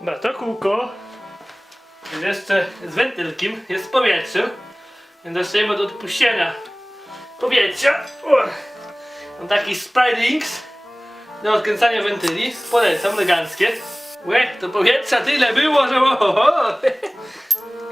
Dobra, to kółko jest jeszcze z wentylkiem, jest z powietrzem. Więc zaczniemy od odpuszczenia powietrza. Mam taki Spridings do odkręcania wentyli. Polecam, eleganckie. Łe, to powietrza tyle było, że ohoho.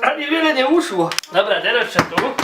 A niewiele nie uszło. Dobra, teraz tu.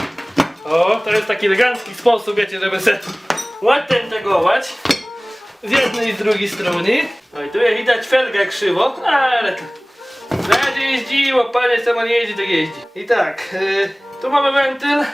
O, to jest taki elegancki sposób, wiecie, żeby se ładnie integrować. Z jednej i z drugiej strony. No i tu jest widać felgę krzywo, ale to będzie jeździło, panie samo nie jeździ, tak jeździ. I tak, yy, tu mamy wentyl,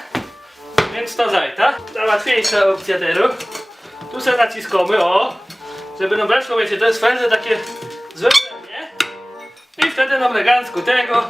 więc ta zajta. Ta łatwiejsza opcja teraz. Tu se naciskamy, o, żeby nam weszło, wiecie, to jest felże takie zwyczajnie. I wtedy nam elegancko tego.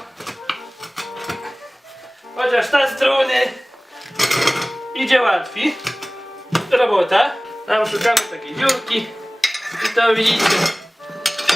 Chociaż ta strony idzie łatwiej. Robota. Tam szukamy takiej dziurki. I to widzicie.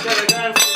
Elegancko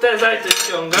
te zajce ściąga.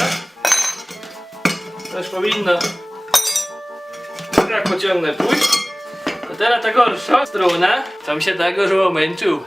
Też powinno jak pociągnę pójść. To teraz ta gorsza struna. Tam się tak gorzo męczył.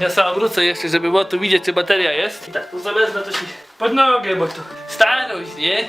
Ja sam wrócę jeszcze, żeby było tu widzieć, czy bateria jest. I tak, tu zawezmę to się pod nogę, bo tu starość, nie?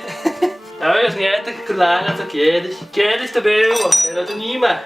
To już nie tak kolana co kiedyś. Kiedyś to było, teraz to nie ma.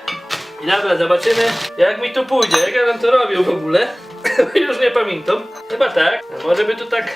I dobra, zobaczymy jak mi tu pójdzie, jak ja bym to robił w ogóle. już nie pamiętam. Chyba tak. A może by tu tak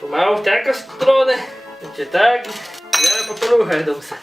pomału w taką stronę. Będzie tak. Ja po poluchach dam se.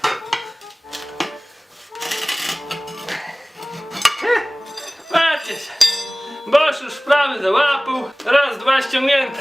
Patrzcie się. Boż już prawy załapał. Raz, dwa ściągnięte.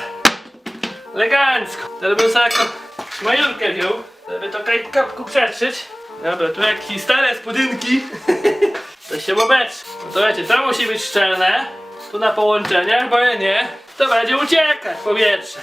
Elegancko. Teraz bym sobie majurkę wziął, żeby to kapku przetrzeć. Dobra, tu jakieś stare spódynki. To się obecz. No to wiecie, to musi być szczelne. Tu na połączeniach, bo ja nie, to będzie uciekać powietrze.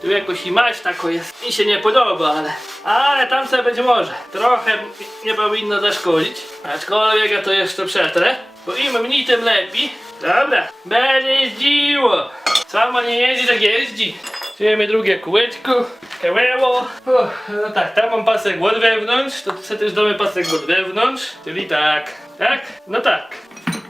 Tu jakoś i mać tako jest. Mi się nie podoba, ale... Ale tam sobie być może. Trochę nie powinno zaszkodzić. Aczkolwiek ja to jeszcze przetrę. Bo im mniej, tym lepiej. Dobra. Będzie jeździło. Samo nie jeździ, tak jeździ. Wiemy drugie kółeczko. Kełeło. Uff, No tak, tam mam pasek od wewnątrz. To sobie też damy pasek od wewnątrz. Czyli tak. Tak? No tak.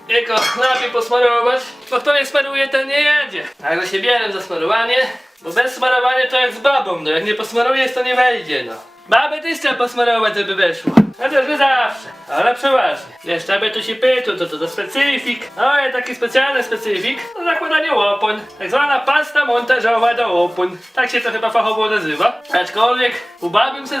Jego lepiej posmarować, bo kto nie smaruje, ten nie jedzie. Także się bierę za smarowanie, bo bez smarowania to jak z babą, no jak nie posmarujesz, to nie wejdzie, no. Babę też trzeba posmarować, żeby weszło. Chociaż nie zawsze, ale przeważnie. Wiesz, aby tu się pytu, to to to specyfik. No i taki specjalny specyfik, to zakładanie łopon. Tak zwana pasta montażowa do łopon. Tak się to chyba fachowo nazywa. Aczkolwiek u babym se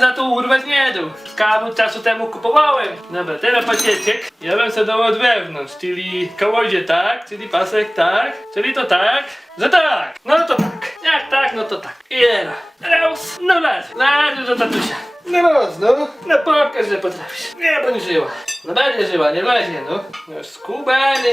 za to urwać nie dał. Kabut czasu temu kupowałem. Dobra, teraz pakieciek. Ja bym se dał od wewnątrz, czyli koło idzie tak, czyli pasek tak, czyli to tak, że tak. No to tak. Jak tak, no to tak. I era. Raz, no raz. Raz do tatusia. No raz, no. No pokaż, że potrafisz. Nie bądź żyła. No będzie żyła, nie lezie, no. No już skubany.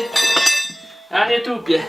A nie tupie.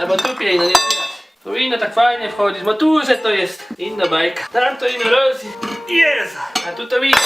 Albo tupie i no nie widać. Powinno tak fajnie wchodzić, bo tu, że to jest inna bajka. Tam to inna rozji. Jezu. A tu to widać.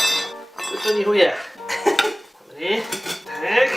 Tu to nie chuje. Dobry. Tak.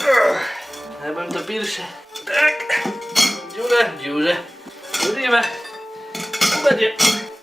Uch. Ja bym to pierwsze. Tak. Dziura w dziurze. Urywa. Będzie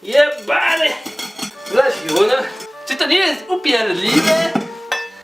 jebany. Zasiło, Czy to nie jest upierdliwe?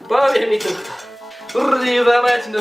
Powie mi to kto. Urywa mać, no.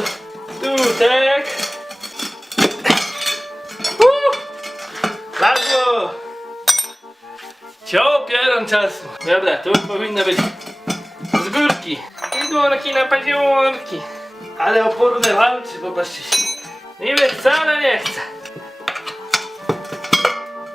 Tu tak. Uh. Bardzo. Ciął pieron czasu. Dobra, tu powinno być z górki. I górki na paziorki. Ale oporne walczy, popatrzcie się. Niby wcale nie.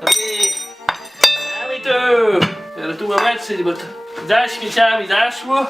Okej. A mi tu. Teraz tu łameczeć, bo to za śmieciami zaszło.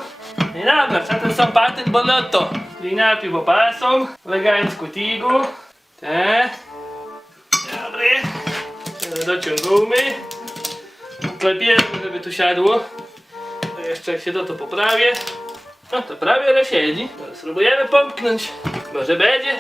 I dobra, ten sam patent boloto. Czyli najpierw opasą, elegancko tigu. Te. Dobry. Teraz dociągamy. Klepiemy, żeby tu siadło. To jeszcze jak się to, to poprawię. No to prawie że siedzi. Spróbujemy pomknąć. Może będzie.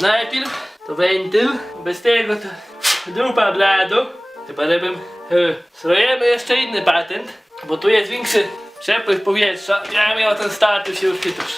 Najpierw to wentyl. Bez tego to dupa blado. Chyba żebym... e, Strojemy jeszcze inny patent. Bo tu jest większy przepływ powietrza. Ja miał ten status już tytuż.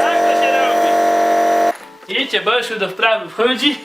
Tak. Widzicie, Boszu do wprawy wchodzi,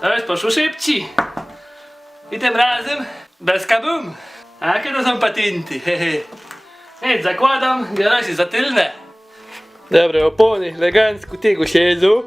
to poszło szybciej. I tym razem bez kabum. A jakie to są patenty? Hehe. Nic, zakładam, biorę się za tylne. Dobra, opony elegancko tego siedzą.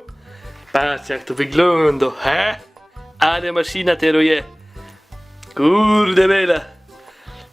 Patrz jak to wygląda, he? Ale maszyna teruje. Kurde bela.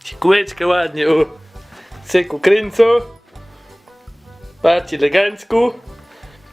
Się Kółeczka ładnie, o. Seku kręcą. Patrz elegancko.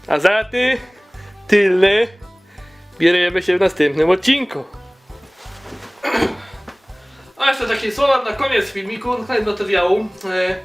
A za ty, tylne, bierzemy się w następnym odcinku. Jeszcze takie słowa na koniec filmiku, na koniec materiału. E,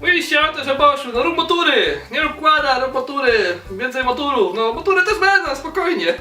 mówiliście o tym, że Boszu, no rób motury, nie rób kłada, rób motury, więcej motorów, no motury też będą, spokojnie.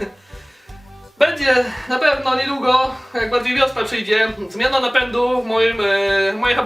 Będzie na pewno niedługo, jak bardziej wiosna przyjdzie, zmiana napędu w moim, e, w mojej.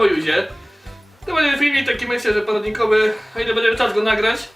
To będzie filmik taki myślę, że poradnikowy, o ile będzie czas go nagrać.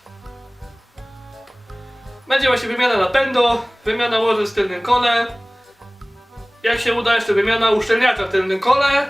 Będzie właśnie wymiana napędu, wymiana łoży w tylnym kole. Jak się uda jeszcze wymiana uszczelniacza w tylnym kole.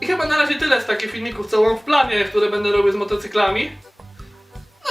I chyba na razie tyle z takich filmików, co mam w planie, które będę robił z motocyklami.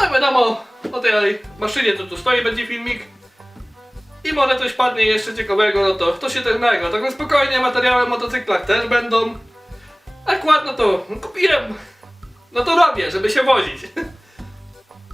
No i wiadomo, o tej maszynie, co tu stoi, będzie filmik. I może coś padnie jeszcze ciekawego, no to to się nagra. Tak więc spokojnie, materiały o motocyklach też będą. Akurat no to kupiłem, no to robię, żeby się wozić.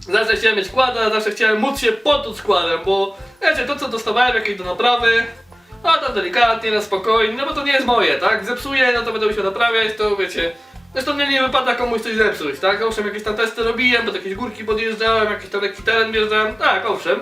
Zawsze chciałem mieć składa, zawsze chciałem móc się potuć składem, bo wiecie, to co dostawałem jakieś do naprawy, no to delikatnie, na spokojnie, no bo to nie jest moje, tak? Zepsuję, no to będę musiał naprawiać, to wiecie. Zresztą mnie nie wypada komuś coś zepsuć, tak? Owszem, jakieś tam testy robiłem, bo do jakieś górki podjeżdżałem, jakiś tam lekki teren tak, owszem.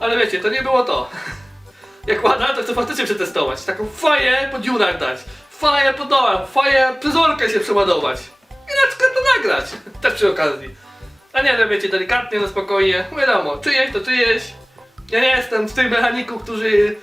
Ale wiecie, to nie było to. Jak ładna, to chcę faktycznie przetestować. Taką faję po dziurach dać. Faję po dołach, faję przez orkę się przeładować. I na przykład to nagrać. Też przy okazji. A nie, że wiecie, delikatnie, na spokojnie. Wiadomo, czyjeś to czyjeś. Ja nie jestem z tych mechaników, którzy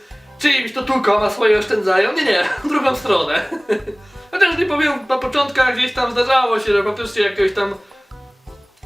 czyimś to tylko, a swoje oszczędzają. Nie, nie, w drugą stronę. Chociaż nie powiem, na początkach gdzieś tam zdarzało się, że faktycznie jakiegoś tam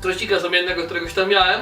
trościka zamiennego, któregoś tam miałem.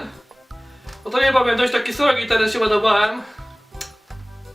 No to nie powiem, dość taki srogi teraz się ładowałem.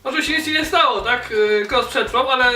Może się nic nie stało, tak? Kos przetrwał, ale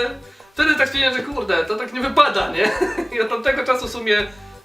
wtedy tak stwierdziłem, że kurde, to tak nie wypada, nie? I od tamtego czasu w sumie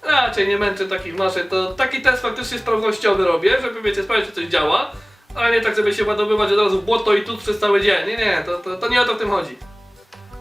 raczej nie męczę takich maszyn. To taki test faktycznie sprawnościowy robię, żeby wiecie, sprawdzić, czy coś działa. Ale nie tak, żeby się ładowywać od razu w błoto i tu przez cały dzień. Nie, nie, to, to, to nie o to w tym chodzi.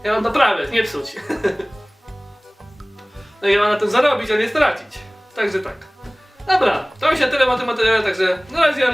Ja mam naprawiać, nie psuć. no i ja mam na tym zarobić, a nie stracić. Także tak. Dobra, to się tyle o tym materiale, także na razie.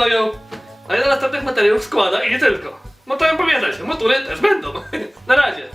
A ja do następnych materiałów składa i nie tylko. Motorem pamiętać, motury też będą. na razie.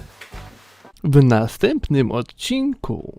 W następnym odcinku.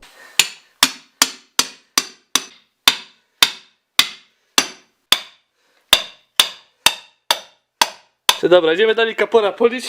Dobra, idziemy dalej kapora polić.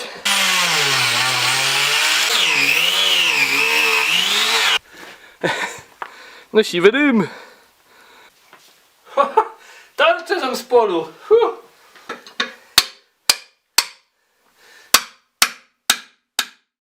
No siwy dym. Tarcze są z polu.